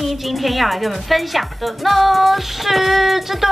今天要来跟你们分享的呢是这堆，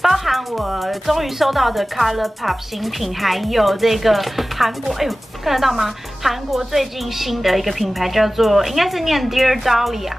包含我终于收到的 Color Pop 新品，还有这个韩国，哎呦看得到吗？韩国最近新的一个品牌叫做，应该是念 Dear Dahlia。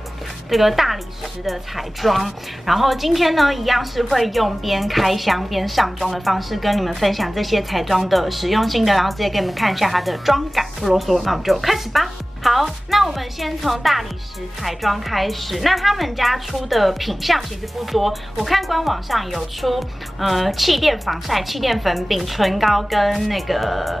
这个大理石的彩妆，然后今天呢，一样是会用边开箱边上妆的方式跟你们分享这些彩妆的实用性的，然后直接给你们看一下它的妆感。不啰嗦，那我们就开始吧。好，那我们先从大理石彩妆开始。那他们家出的品相其实不多，我看官网上有出呃气垫防晒、气垫粉饼、唇膏跟那个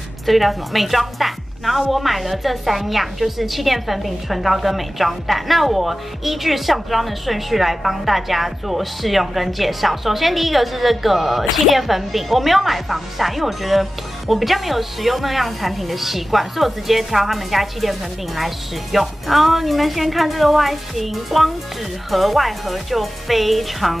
这个叫什么美妆蛋。然后我买了这三样，就是气垫粉饼、唇膏跟美妆蛋。那我依据上妆的顺序来帮大家做试用跟介绍。首先第一个是这个气垫粉饼，我没有买防晒，因为我觉得我比较没有使用那样产品的习惯，所以我直接挑他们家气垫粉饼来使用。然后你们先看这个外形，光纸盒外盒就非常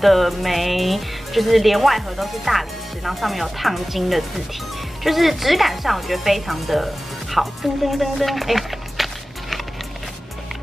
的美，就是连外盒都是大理石，然后上面有烫金的字体，就是质感上我觉得非常的。好，噔噔噔噔，哎，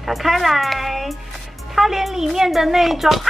打开来，它连里面的内装啊，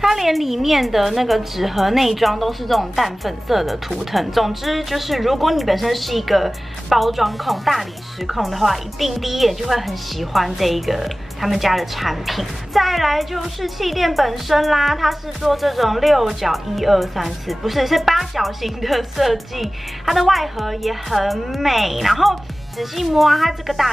它连里面的那个纸盒内装都是这种淡粉色的图腾。总之就是，如果你本身是一个包装控、大理石控的话，一定第一眼就会很喜欢这一个他们家的产品。再来就是气垫本身啦，它是做这种六角一二三四，不是是八角形的设计，它的外盒也很美，然后。仔细摸啊，它这个大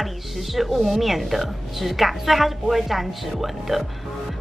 理石是雾面的质感，所以它是不会沾指纹的，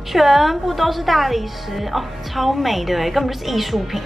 全部都是大理石哦，超美的哎，根本就是艺术品。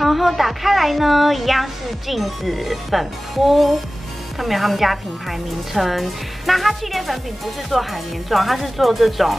然后打开来呢，一样是镜子粉扑，上面有他们家品牌名称。那它气垫粉饼不是做海绵状，它是做这种，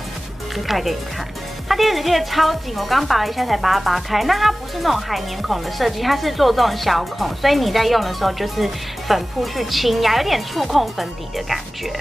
撕开给你看。它贴纸贴的超紧，我刚拔了一下才把它拔开。那它不是那种海绵孔的设计，它是做这种小孔，所以你在用的时候就是粉扑去轻压，有点触控粉底的感觉。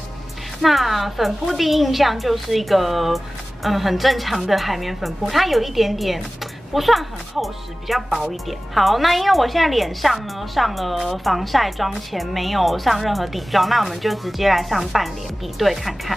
那粉扑第一印象就是一个嗯很正常的海绵粉扑，它有一点点不算很厚实，比较薄一点。好，那因为我现在脸上呢上了防晒妆前没有上任何底妆，那我们就直接来上半脸比对看看。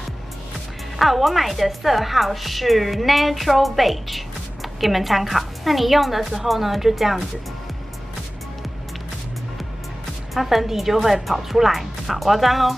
啊，我买的色号是 Natural Beige，给你们参考。那你用的时候呢，就这样子，它粉底就会跑出来。好，我要粘喽。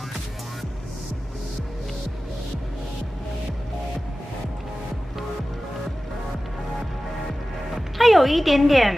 它有一点点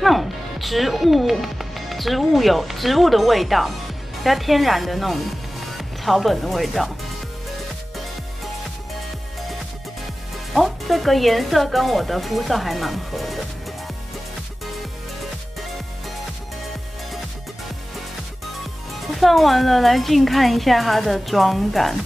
那种植物，植物有植物的味道，比较天然的那种草本的味道。哦，这个颜色跟我的肤色还蛮合的。上完了，来近看一下它的妆感。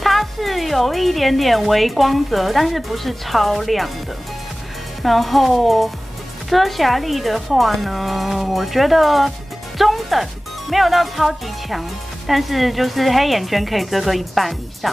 它是有一点点微光泽，但是不是超亮的。然后遮瑕力的话呢，我觉得中等，没有到超级强，但是就是黑眼圈可以遮个一半以上。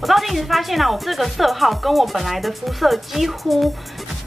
我照镜子发现啊，我这个色号跟我本来的肤色几乎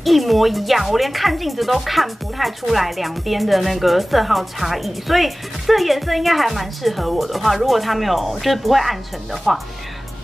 一模一样，我连看镜子都看不太出来两边的那个色号差异，所以这颜色应该还蛮适合我的话，如果它没有就是不会暗沉的话。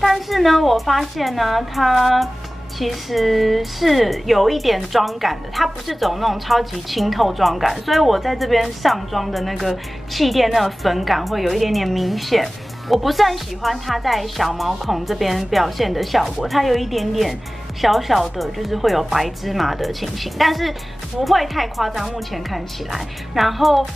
但是呢，我发现呢，它其实是有一点妆感的，它不是走那种超级清透妆感，所以我在这边上妆的那个气垫那个粉感会有一点点明显。我不是很喜欢它在小毛孔这边表现的效果，它有一点点小小的，就是会有白芝麻的情形，但是不会太夸张。目前看起来，然后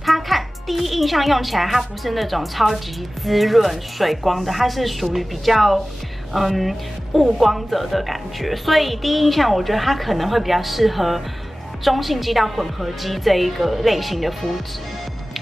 它看第一印象用起来，它不是那种超级滋润水光的，它是属于比较嗯雾光泽的感觉，所以第一印象我觉得它可能会比较适合中性肌到混合肌这一个类型的肤质。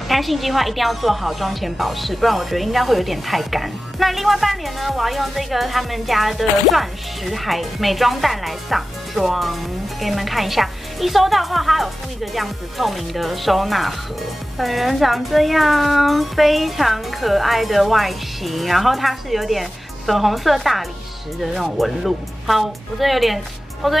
干性计划一定要做好妆前保湿，不然我觉得应该会有点太干。那另外半脸呢，我要用这个他们家的钻石海美妆蛋来上妆，给你们看一下。一收到的话，它有附一个这样子透明的收纳盒，本人长这样，非常可爱的外形。然后它是有点粉红色大理石的那种纹路。好，我这有点。我这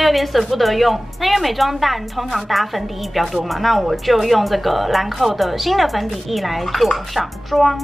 有点舍不得用，那因为美妆蛋通常搭粉底液比较多嘛，那我就用这个兰蔻的新的粉底液来做上妆。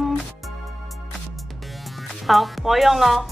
好，我要用喽。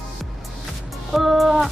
呃，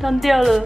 断掉了。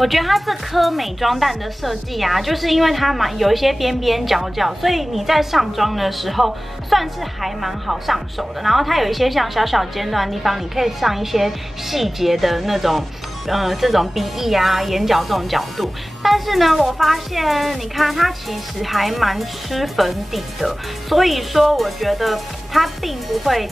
我觉得它这颗美妆蛋的设计啊，就是因为它蛮有一些边边角角，所以你在上妆的时候算是还蛮好上手的。然后它有一些像小小尖端的地方，你可以上一些细节的那种。呃，这种鼻翼啊、眼角这种角度，但是呢，我发现，你看它其实还蛮吃粉底的，所以说我觉得它并不会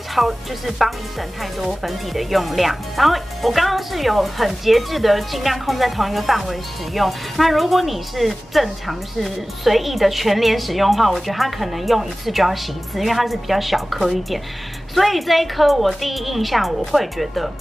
超，就是帮你省太多粉底的用量。然后我刚刚是有很节制的，尽量控制在同一个范围使用。那如果你是正常，就是随意的全脸使用的话，我觉得它可能用一次就要洗一次，因为它是比较小颗一点。所以这一颗我第一印象我会觉得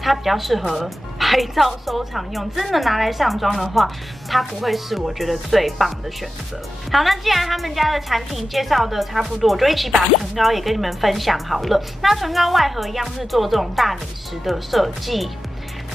它比较适合。拍照收藏用，真的拿来上妆的话，它不会是我觉得最棒的选择。好，那既然他们家的产品介绍的差不多，我就一起把唇膏也跟你们分享好了。那唇膏外盒一样是做这种大理石的设计，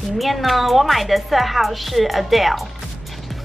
里面呢，我买的色号是 Adele。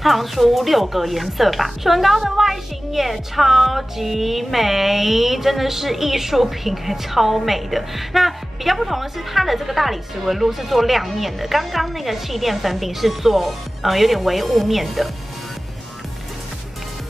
它好像出六个颜色吧，唇膏的外形也超级美，真的是艺术品，超美的。那比较不同的是，它的这个大理石纹路是做亮面的，刚刚那个气垫粉饼是做呃有点微雾面的。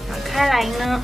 打开来呢，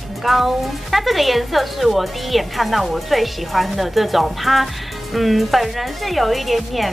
唇膏，那这个颜色是我第一眼看到我最喜欢的这种，它嗯本人是有一点点。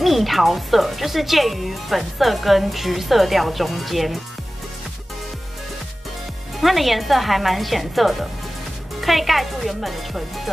蜜桃色就是介于粉色跟橘色调中间，它的颜色还蛮显色的，可以盖住原本的唇色。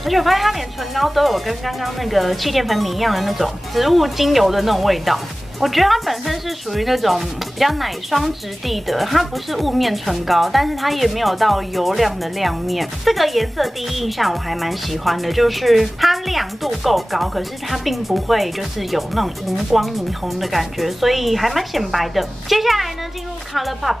而且我发现它连唇膏都有跟刚刚那个气垫粉饼一样的那种植物精油的那种味道。我觉得它本身是属于那种比较奶霜质地的，它不是雾面唇膏，但是它也没有到油亮的亮面。这个颜色第一印象我还蛮喜欢的，就是它亮度够高，可是它并不会就是有那种荧光霓虹的感觉，所以还蛮显白的。接下来呢，进入 ColourPop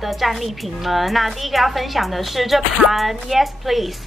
的战利品们，那第一个要分享的是这盘 Yes Please。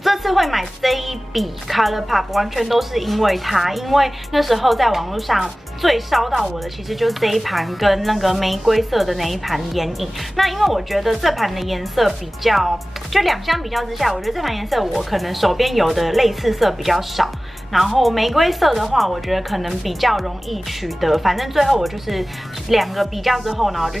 这次会买这一笔 ColourPop，完全都是因为它，因为那时候在网络上最烧到我的，其实就是这一盘跟那个玫瑰色的那一盘眼影。那因为我觉得这盘的颜色比较，就两相比较之下，我觉得这盘颜色我可能手边有的类似色比较少。然后玫瑰色的话，我觉得可能比较容易取得。反正最后我就是两个比较之后，然后就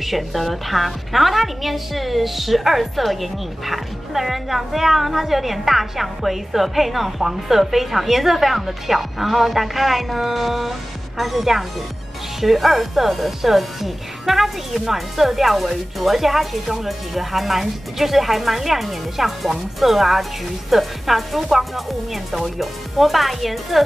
选择了它。然后它里面是十二色眼影盘，本人长这样，它是有点大象灰色配那种黄色，非常颜色非常的跳。然后打开来呢，它是这样子。十二色的设计，那它是以暖色调为主，而且它其中有几个还蛮，就是还蛮亮眼的，像黄色啊、橘色，那珠光跟雾面都有。我把颜色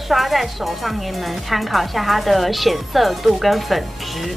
刷在手上，给你们参考一下它的显色度跟粉质。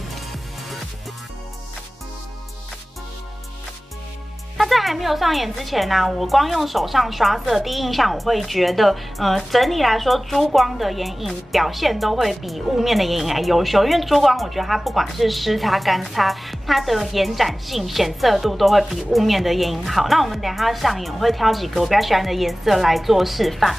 没有上眼之前呢，我光用手上刷色，第一印象我会觉得，呃，整体来说珠光的眼影表现都会比雾面的眼影还优秀。因为珠光，我觉得它不管是湿擦干擦，它的延展性、显色度都会比雾面的眼影好。那我们等下上眼，我会挑几个我比较喜欢的颜色来做示范。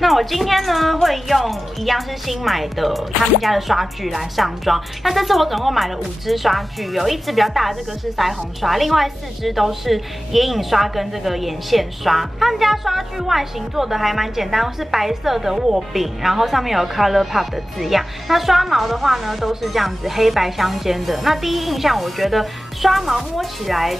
那我今天呢会用一样是新买的他们家的刷具来上妆。那这次我总共买了五支刷具，有一支比较大的，这个是腮红刷，另外四支都是眼影刷跟这个眼线刷。他们家刷具外形做的还蛮简单，是白色的握柄，然后上面有 ColourPop 的字样。那刷毛的话呢，都是这样子黑白相间的。那第一印象我觉得刷毛摸起来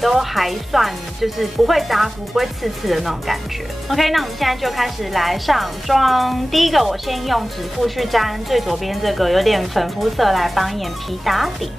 都还算就是不会扎肤，不会刺刺的那种感觉。OK，那我们现在就开始来上。妆第一个，我先用指腹去沾最左边这个有点粉肤色来帮眼皮打底。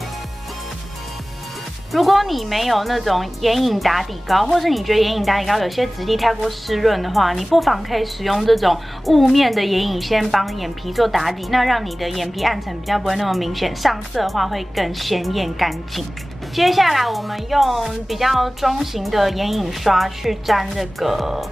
如果你没有那种眼影打底膏，或是你觉得眼影打底膏有些质地太过湿润的话，你不妨可以使用这种雾面的眼影，先帮眼皮做打底，那让你的眼皮暗沉比较不会那么明显，上色的话会更鲜艳干净。接下来我们用比较中型的眼影刷去沾这个。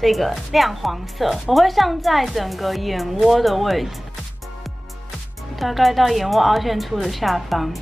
这个亮黄色，我会上在整个眼窝的位置，大概到眼窝凹陷处的下方。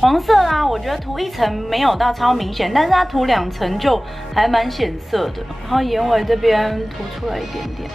黄色啊，我觉得涂一层没有到超明显，但是它涂两层就还蛮显色的。然后眼尾这边涂出来一点点。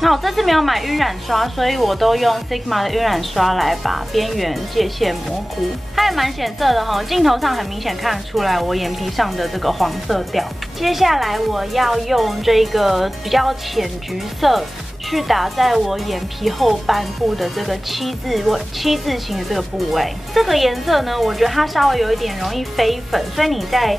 那我这次没有买晕染刷，所以我都用 Sigma 的晕染刷来把边缘界限模糊，它也蛮显色的哈。镜头上很明显看得出来我眼皮上的这个黄色调。接下来我要用这个比较浅橘色。去打在我眼皮后半部的这个七字位、七字形的这个部位。这个颜色呢，我觉得它稍微有一点容易飞粉，所以你在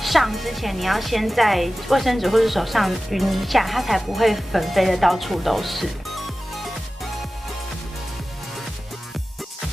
上之前，你要先在卫生纸或者手上匀一下，它才不会粉飞的到处都是。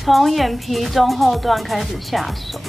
从眼皮中后段开始下手，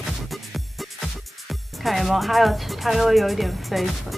看有没有，还有它又有一点飞粉。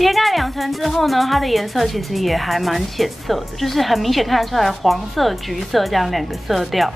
叠盖两层之后呢，它的颜色其实也还蛮显色的，就是很明显看得出来黄色、橘色这样两个色调。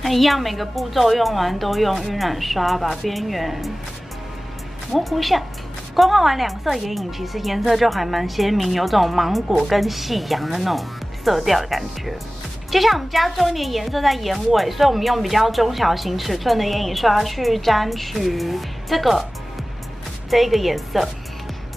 那一样每个步骤用完都用晕染刷把边缘模糊下。光画完两色眼影，其实颜色就还蛮鲜明，有种芒果跟夕阳的那种色调的感觉。接下来我们加重一点颜色在眼尾，所以我们用比较中小型尺寸的眼影刷去沾取这个这一个颜色。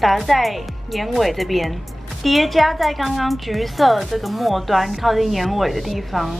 打在眼尾这边，叠加在刚刚橘色这个末端靠近眼尾的地方，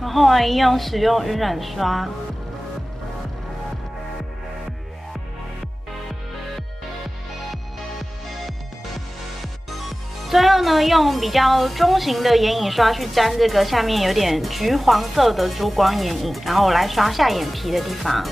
然后啊一样使用晕染刷，最后呢用比较中型的眼影刷去沾这个下面有点橘黄色的珠光眼影，然后来刷下眼皮的地方。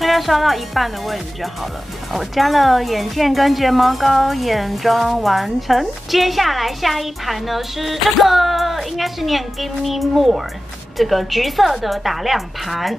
大概刷到一半的位置就好了。我加了眼线跟睫毛膏，眼妆完成。接下来下一盘呢是这个，应该是念 Give Me More 这个橘色的打亮盘。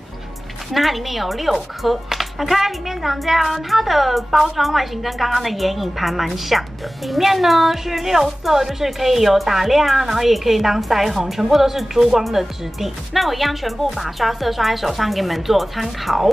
那它里面有六颗，打开里面长这样。它的包装外形跟刚刚的眼影盘蛮像的。里面呢是六色，就是可以有打亮，然后也可以当腮红，全部都是珠光的质地。那我一样全部把刷色刷在手上，给你们做参考。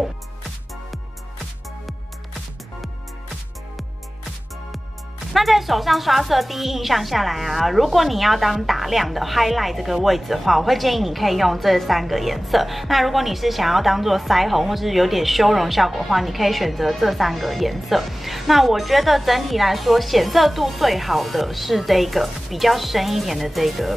那在手上刷色，第一印象下来啊，如果你要当打亮的 highlight 这个位置的话，我会建议你可以用这三个颜色。那如果你是想要当做腮红或是有点修容效果的话，你可以选择这三个颜色。那我觉得整体来说显色度最好的是这个比较深一点的这个，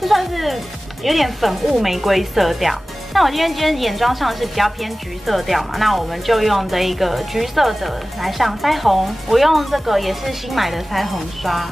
这算是有点粉雾玫瑰色调。那我今天今天眼妆上是比较偏橘色调嘛，那我们就用这一个橘色的来上腮红。我用这个也是新买的腮红刷，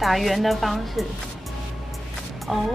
打圆的方式。哦，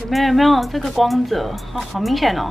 有没有有没有这个光泽？哦，好明显哦。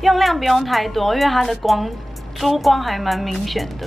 用量不用太多，因为它的光珠光还蛮明显的。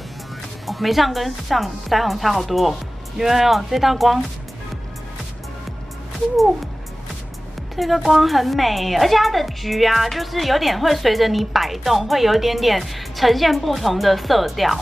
哦，没上跟上腮红差好多，哦，有没有这道光？哦，这个光很美，而且它的橘啊，就是有点会随着你摆动，会有一点点呈现不同的色调。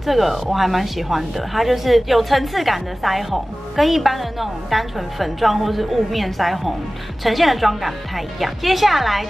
这个我还蛮喜欢的，它就是有层次感的腮红，跟一般的那种单纯粉状或是雾面腮红呈现的妆感不太一样。接下来。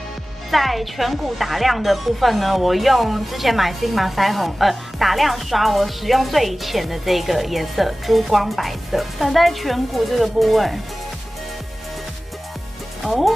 在颧骨打亮的部分呢，我用之前买 Sigma 腮红呃打亮刷，我使用最浅的这个颜色珠光白色，打在颧骨这个部位。哦，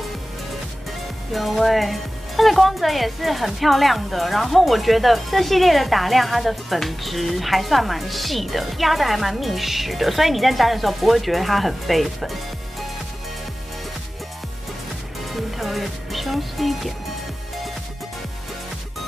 有哎，它的光泽也是很漂亮的。然后我觉得这系列的打亮，它的粉质还算蛮细的，压的还蛮密实的，所以你在粘的时候不会觉得它很飞粉。头也修饰一点。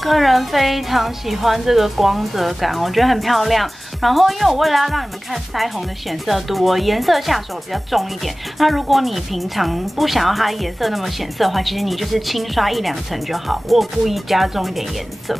个人非常喜欢这个光泽感，我觉得很漂亮。然后，因为我为了要让你们看腮红的显色度，我颜色下手比较重一点。那如果你平常不想要它颜色那么显色的话，其实你就是轻刷一两层就好。我故意加重一点颜色。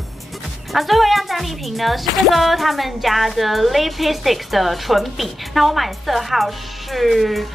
那最后一样战利品呢，是这个他们家的 Lipstick 的唇笔。那我买色号是。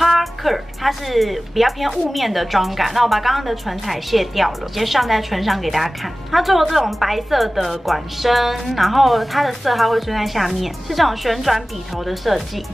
Parker，它是比较偏雾面的妆感。那我把刚刚的唇彩卸掉了，直接上在唇上给大家看。它做这种白色的管身，然后它的色号会出现在下面，是这种旋转笔头的设计。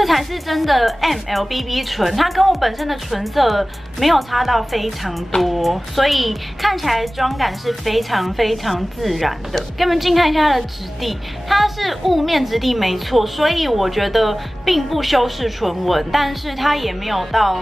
这才是真的 MLBB 唇，它跟我本身的唇色没有差到非常多，所以看起来妆感是非常非常自然的。给你们近看一下它的质地，它是雾面质地没错，所以我觉得并不修饰唇纹，但是它也没有到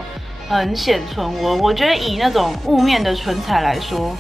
很显唇纹。我觉得以那种雾面的唇彩来说，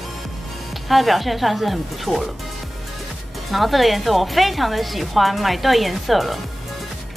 它的表现算是很不错了。然后这个颜色我非常的喜欢，买对颜色了。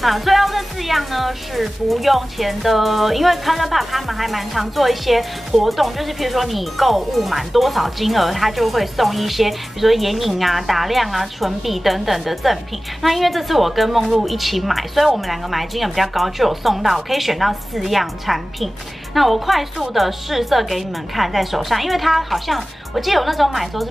啊，最后这四样呢是不用钱的，因为 Color Pop 他们还蛮常做一些活动，就是譬如说你购物满多少金额，它就会送一些，比如说眼影啊、打亮啊、唇笔等等的赠品。那因为这次我跟梦露一起买，所以我们两个买金额比较高，就有送到可以选到四样产品。那我快速的试色给你们看在手上，因为它好像我记得我那时候买的时候是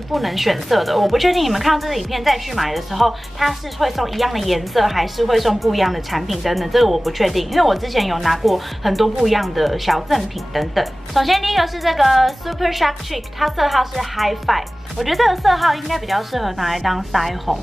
不能选色的，我不确定你们看到这个影片再去买的时候，它是会送一样的颜色，还是会送不一样的产品等等，这个我不确定，因为我之前有拿过很多不一样的小赠品等等。首先第一个是这个 Super Shark Chick，它色号是 High Five，我觉得这个色号应该比较适合拿来当腮红，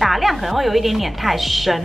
打亮可能会有一点点太深。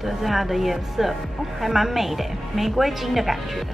这是它的颜色哦，还蛮美的，玫瑰金的感觉。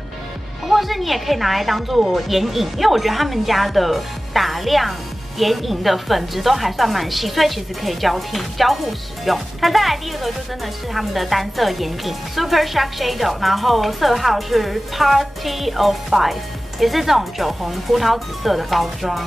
或是你也可以拿来当做眼影，因为我觉得他们家的打亮眼影的粉质都还算蛮细，所以其实可以交替交互使用。那再来第二个就真的是他们的单色眼影 Super Shark Shadow，然后色号是 Party of Five，也是这种酒红葡萄紫色的包装。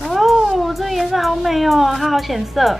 哦，这个颜色好美哦，它好显色。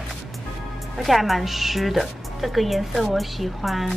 而且还蛮湿的，这个颜色我喜欢。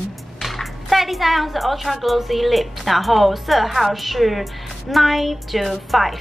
再第三样是 Ultra Glossy Lip，然后色号是 Nine to Five，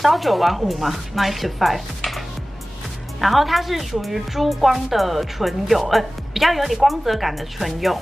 朝九晚五嘛，Nine to Five。然后它是属于珠光的唇釉，呃，比较有点光泽感的唇釉。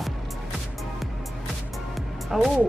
哦，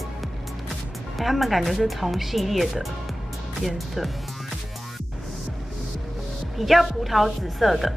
哎，他们感觉是同系列的颜色，比较葡萄紫色的。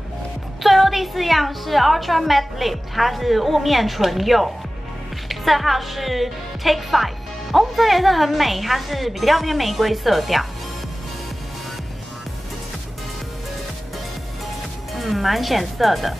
最后第四样是 Ultra Matte Lip，它是雾面唇釉，色号是 Take Five。哦，这颜色很美，它是比较偏玫瑰色调。嗯，蛮显色的。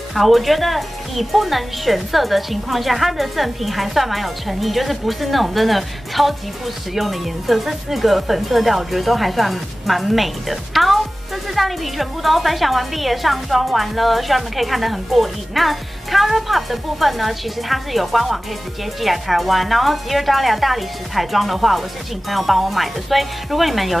好，我觉得以不能选色的情况下，它的赠品还算蛮有诚意，就是不是那种真的超级不实用的颜色。这四个粉色调，我觉得都还算蛮美的。好。这次战利品全部都分享完毕，也上妆完了，希望你们可以看得很过瘾。那 Color Pop 的部分呢，其实它是有官网可以直接寄来台湾。然后 Dear Dahlia 大理石彩妆的话，我是请朋友帮我买的，所以如果你们有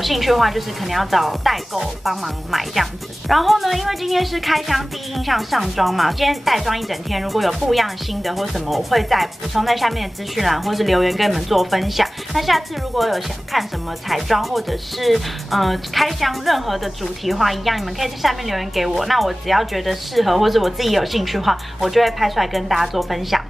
兴趣的话，就是可能要找代购帮忙买这样子。然后呢，因为今天是开箱第一印象上妆嘛，今天带妆一整天，如果有不一样新的或什么，我会再补充在下面的资讯栏或是留言跟你们做分享。那下次如果有想看什么彩妆或者是呃开箱任何的主题的话，一样你们可以在下面留言给我。那我只要觉得适合或者我自己有兴趣的话，我就会拍出来跟大家做分享。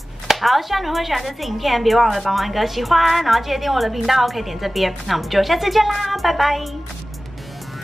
好，希望你们会喜欢这次影片，别忘了帮我按个喜欢，然后记得订我的频道，可以点这边。那我们就下次见啦，拜拜。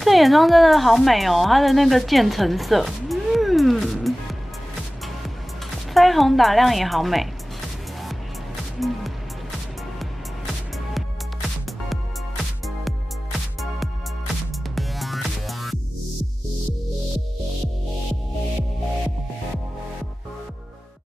这眼妆真的好美哦，它的那个渐层色，嗯，腮红打亮也好美。